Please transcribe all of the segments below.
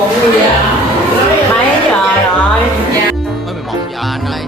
mấy giờ rồi? Mới 11 giờ anh ơi.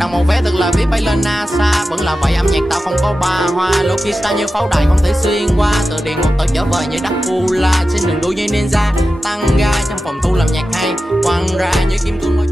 Đang một vé tức là viết bay lên NASA. Vẫn là vậy âm nhạc tao không có ba hoa. Loki xa như pháo đài không thể xuyên qua. Từ địa ngục tao trở về như Dracula Xin đừng đuổi như ninja Tăng ga. Trong phòng thu làm nhạc hay Quăng ra như kim cương môi.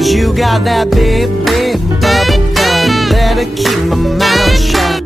You got that big, big bubble gum. Better keep my mouth shut.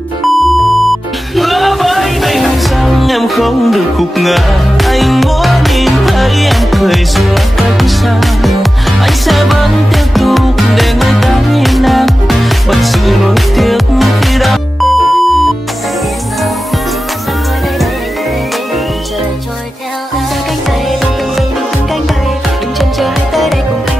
Hứa với rằng em không được gục ngã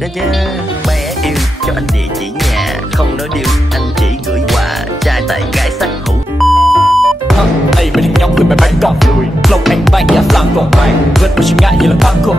đó chứ bé yêu cho anh địa chỉ nhà không nói điều anh chỉ gửi quà. Trai tài gái sắc hữu. Ây mày thằng nhóm người mày bán còn lùi Lòng anh bay giá làm còn vàng Vết mà chỉ ngại như là băng khổ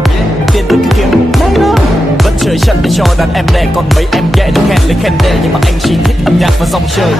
Tiền tôi kia Lấy nó Vẫn trời chân để cho đàn em đè. Còn mấy em ghé được khen lấy khen đè. Nhưng mà anh chỉ thích âm nhạc và dòng trời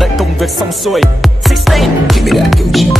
Đợi công việc xong xuôi. 16 Give me that Gucci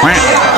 Quack.